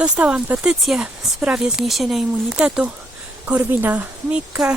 Dostałam petycję w sprawie zniesienia immunitetu Korwina Mikke,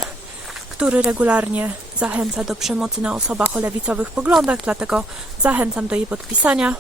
który regularnie zachęca do przemocy na osobach o lewicowych poglądach, dlatego zachęcam do jej podpisania.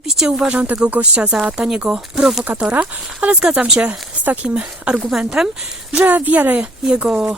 Oczywiście uważam tego gościa za taniego prowokatora, ale zgadzam się z takim argumentem, że wiele jego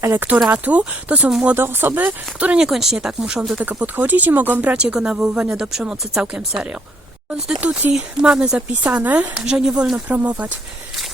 elektoratu to są młode osoby, które niekoniecznie tak muszą do tego podchodzić i mogą brać jego nawoływania do przemocy całkiem serio. W Konstytucji mamy zapisane, że nie wolno promować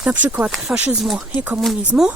na przykład faszyzmu i komunizmu,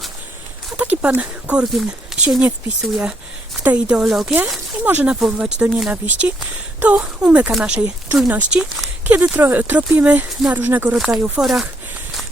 a taki pan Korwin się nie wpisuje w tę ideologię i może nawoływać do nienawiści, to umyka naszej czujności, kiedy tro, tropimy na różnego rodzaju forach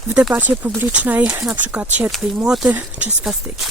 w debacie publicznej, na przykład sierpy i młoty czy swastyki.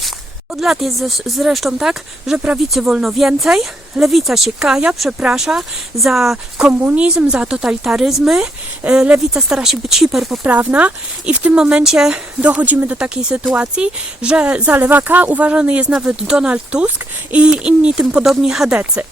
Od lat jest zresztą tak, że prawicy wolno więcej, lewica się kaja, przeprasza za komunizm, za totalitaryzmy, e, lewica stara się być hiperpoprawna i w tym momencie dochodzimy do takiej sytuacji, że za lewaka uważany jest nawet Donald Tusk i inni tym podobni chadecy.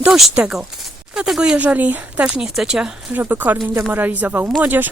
Dość tego. Dlatego jeżeli też nie chcecie, żeby Korwin demoralizował młodzież,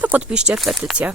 to podpiszcie petycję